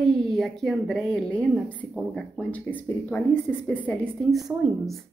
Oi, aqui é André Helena, psicóloga quântica espiritualista especialista em sonhos.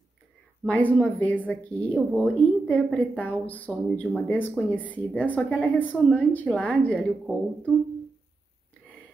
Mais uma vez aqui eu vou interpretar o sonho de uma desconhecida, só que ela é ressonante lá de Hélio Couto.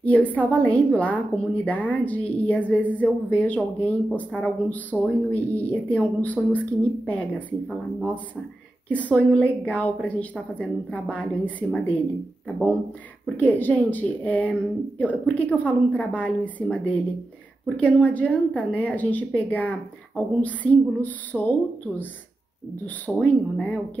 E eu estava lendo lá a comunidade e às vezes eu vejo alguém postar algum sonho e, e tem alguns sonhos que me pega assim, falar, nossa, que sonho legal para a gente estar tá fazendo um trabalho em cima dele, tá bom? Porque, gente, é, eu, por que, que eu falo um trabalho em cima dele? Porque não adianta, né, a gente pegar alguns símbolos soltos do sonho, né? O que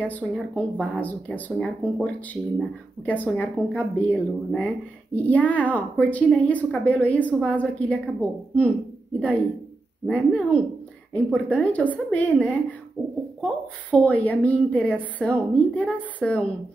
é sonhar com vaso, o que é sonhar com cortina, o que é sonhar com cabelo, né? E, e ah, ó, cortina é isso, cabelo é isso, vaso é aquilo e acabou. Hum, e daí? Né? Não. É importante eu saber, né? O, qual foi a minha interação, minha interação,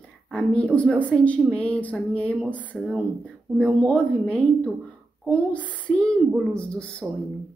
os meus sentimentos, a minha emoção, o meu movimento com os símbolos do sonho.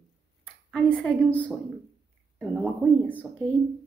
Aí segue um sonho. Eu não a conheço, ok?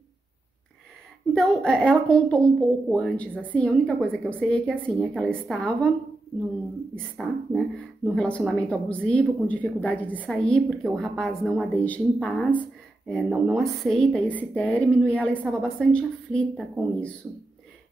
Então, é, ela contou um pouco antes, assim, a única coisa que eu sei é que, assim, é que ela estava num, está, né, num relacionamento abusivo, com dificuldade de sair, porque o rapaz não a deixa em paz, é, não, não aceita esse término e ela estava bastante aflita com isso.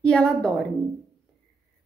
E ela dorme.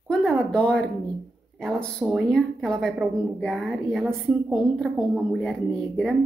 Quando ela dorme, ela sonha que ela vai para algum lugar e ela se encontra com uma mulher negra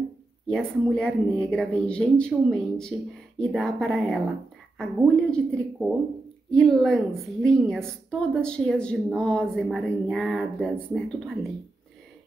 e essa mulher negra vem gentilmente e dá para ela agulha de tricô e lãs, linhas todas cheias de nós, emaranhadas, né, tudo ali.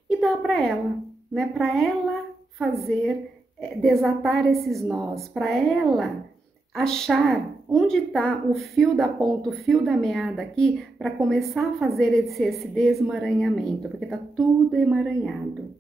E dá para ela, né, para ela fazer desatar esses nós, para ela achar onde está o fio da ponta, o fio da meada aqui, para começar a fazer esse, esse desmaranhamento, porque está tudo emaranhado.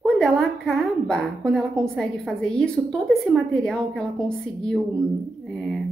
Quando ela acaba, quando ela consegue fazer isso, todo esse material que ela conseguiu é,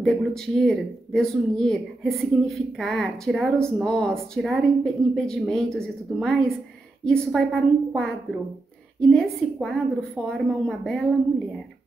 deglutir, desunir, ressignificar, tirar os nós, tirar impedimentos e tudo mais, isso vai para um quadro. E nesse quadro forma uma bela mulher.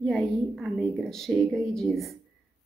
E aí a negra chega e diz: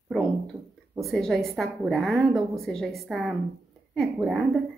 Pronto, você já está curada ou você já está é, curada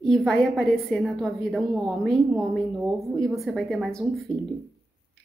e vai aparecer na tua vida um homem, um homem novo e você vai ter mais um filho.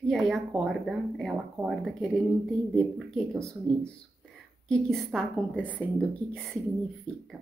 E aí acorda, ela acorda querendo entender por que, que eu sou isso, o que, que está acontecendo, o que, que significa.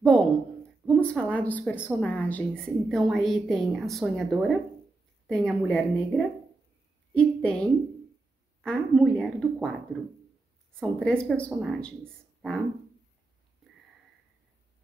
Bom, vamos falar dos personagens. Então aí tem a sonhadora, tem a mulher negra e tem a mulher do quadro. São três personagens, tá?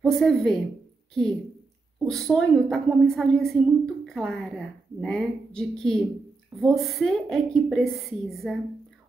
Você vê que o sonho está com uma mensagem assim muito clara, né? De que você é que precisa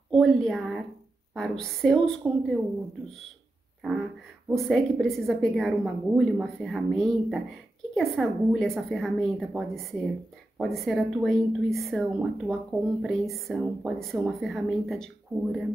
olhar para os seus conteúdos, tá? Você é que precisa pegar uma agulha, uma ferramenta. O que, que essa agulha, essa ferramenta pode ser? Pode ser a tua intuição, a tua compreensão, pode ser uma ferramenta de cura,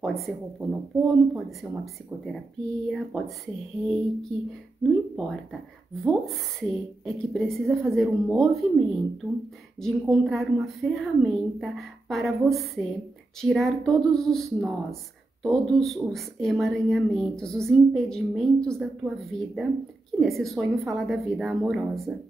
Pode ser Ho'oponopono, pode ser uma psicoterapia, pode ser reiki, não importa. Você é que precisa fazer um movimento de encontrar uma ferramenta para você tirar todos os nós, todos os emaranhamentos, os impedimentos da tua vida, que nesse sonho fala da vida amorosa.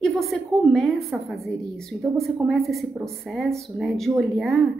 E você começa a fazer isso. Então você começa esse processo, né, de olhar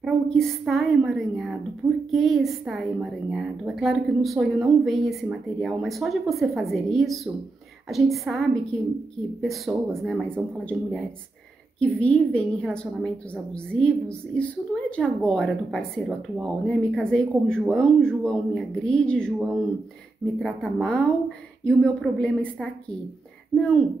para o que está emaranhado, por que está emaranhado. É claro que no sonho não vem esse material, mas só de você fazer isso, a gente sabe que, que pessoas, né, mas vamos falar de mulheres, que vivem em relacionamentos abusivos, isso não é de agora, do parceiro atual, né? Me casei com João, João me agride, João me trata mal e o meu problema está aqui. Não,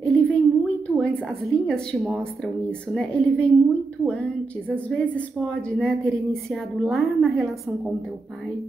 ele vem muito antes, as linhas te mostram isso, né? Ele vem muito antes, às vezes pode né, ter iniciado lá na relação com teu pai,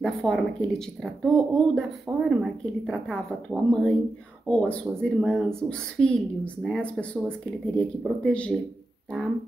da forma que ele te tratou, ou da forma que ele tratava a tua mãe, ou as suas irmãs, os filhos, né? As pessoas que ele teria que proteger, tá?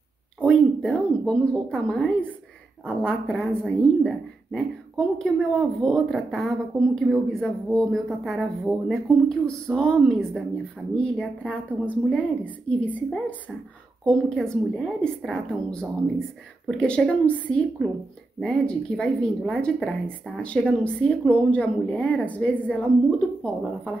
Ou então, vamos voltar mais lá atrás ainda, né? Como que o meu avô tratava, como que o meu bisavô, meu tataravô, né? Como que os homens da minha família tratam as mulheres e vice-versa. como que as mulheres tratam os homens, porque chega num ciclo, né, de que vai vindo lá de trás, tá? Chega num ciclo onde a mulher, às vezes, ela muda o polo, ela fala: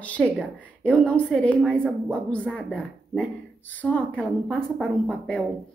"Chega, eu não serei mais abusada", né? Só que ela não passa para um papel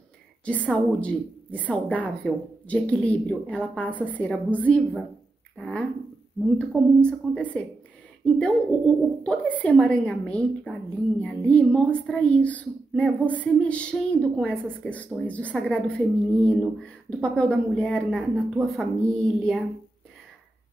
de saúde, de saudável, de equilíbrio, ela passa a ser abusiva, tá? Muito comum isso acontecer. Então, o, o, todo esse emaranhamento da linha ali mostra isso, né? Você mexendo com essas questões do sagrado feminino, do papel da mulher na, na tua família.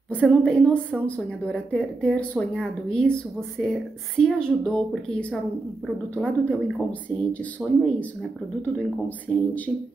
Você não tem noção, sonhadora, ter, ter sonhado isso, você se ajudou, porque isso era um, um produto lá do teu inconsciente. Sonho é isso, né? Produto do inconsciente.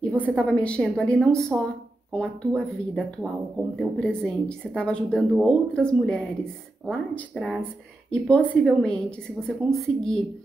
E você estava mexendo ali não só com a tua vida atual, com o teu presente. Você estava ajudando outras mulheres lá de trás e possivelmente, se você conseguir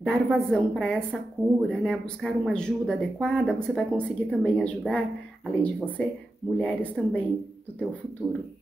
dar vazão para essa cura, né, buscar uma ajuda adequada, você vai conseguir também ajudar, além de você, mulheres também do teu futuro,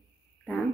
tá?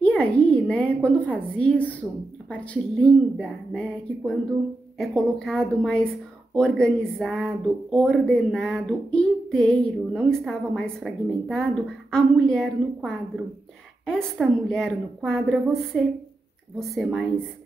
E aí, né, quando faz isso, parte linda, né, que quando é colocado mais organizado, ordenado, inteiro, não estava mais fragmentado, a mulher no quadro. Esta mulher no quadro é você, você mais,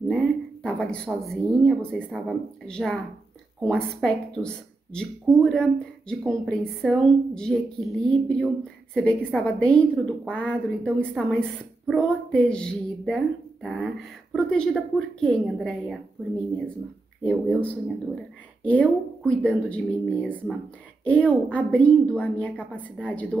né? Estava ali sozinha, você estava já com aspectos de cura, de compreensão, de equilíbrio. Você vê que estava dentro do quadro, então está mais protegida, tá? Protegida por quem, Andréia? Por mim mesma eu, eu sonhadora, eu cuidando de mim mesma, eu abrindo a minha capacidade do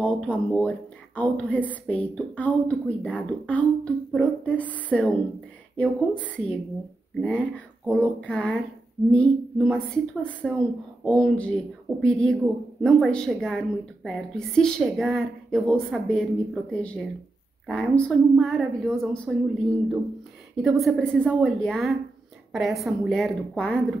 auto-amor, auto-respeito, auto-cuidado, auto-proteção, eu consigo, né, colocar-me numa situação onde o perigo não vai chegar muito perto e se chegar, eu vou saber me proteger. Tá? É um sonho maravilhoso, é um sonho lindo. Então você precisa olhar para essa mulher do quadro,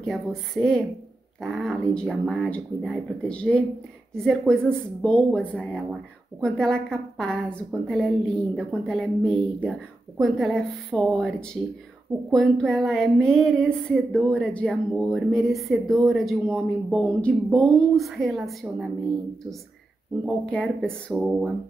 que é você, tá? Além de amar, de cuidar e proteger, dizer coisas boas a ela, o quanto ela é capaz, o quanto ela é linda, o quanto ela é meiga, o quanto ela é forte, o quanto ela é merecedora de amor, merecedora de um homem bom, de bons relacionamentos com qualquer pessoa.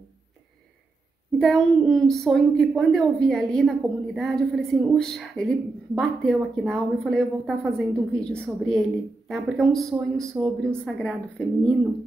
Então é um, um, sonho que quando eu vi ali na comunidade, eu falei assim, uxa, ele bateu aqui na alma. Eu falei, eu vou estar fazendo um vídeo sobre ele, tá? Porque é um sonho sobre o sagrado feminino.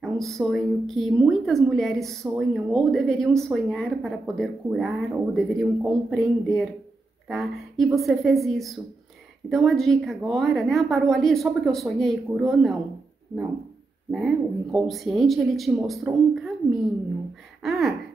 É um sonho que muitas mulheres sonham ou deveriam sonhar para poder curar ou deveriam compreender, tá? E você fez isso. Então a dica agora, né? Ah, parou ali só porque eu sonhei e curou? Não, não, né? O inconsciente ele te mostrou um caminho. Ah,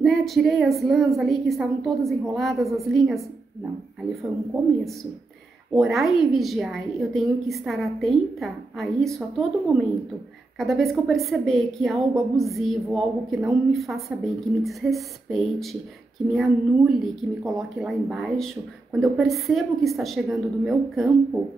né, tirei as lãs ali que estavam todas enroladas, as linhas. Não, ali foi um começo. Orai e vigiai, eu tenho que estar atenta a isso a todo momento. Cada vez que eu perceber que algo abusivo, algo que não me faça bem, que me desrespeite, que me anule, que me coloque lá embaixo, quando eu percebo que está chegando do meu campo,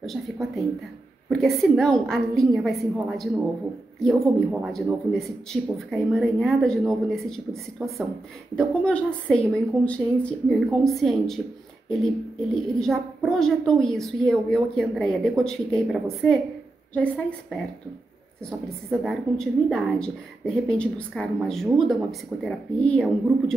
eu já fico atenta. Porque senão a linha vai se enrolar de novo. E eu vou me enrolar de novo nesse tipo, vou ficar emaranhada de novo nesse tipo de situação. Então, como eu já sei, o meu inconsciente, meu inconsciente, ele, ele, ele já projetou isso e eu, eu aqui, Andréia, decodifiquei para você, já está esperto. Você só precisa dar continuidade. De repente, buscar uma ajuda, uma psicoterapia, um grupo de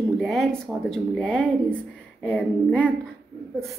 mulheres, roda de mulheres, é, né,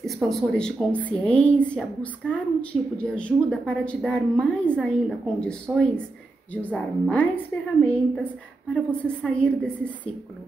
expansores de consciência, buscar um tipo de ajuda para te dar mais ainda condições de usar mais ferramentas para você sair desse ciclo.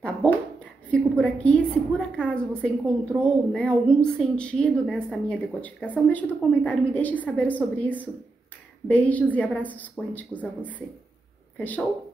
Tá bom? Fico por aqui. Se por acaso você encontrou né, algum sentido nessa minha decodificação, deixa o teu comentário, me deixe saber sobre isso. Beijos e abraços quânticos a você. Fechou?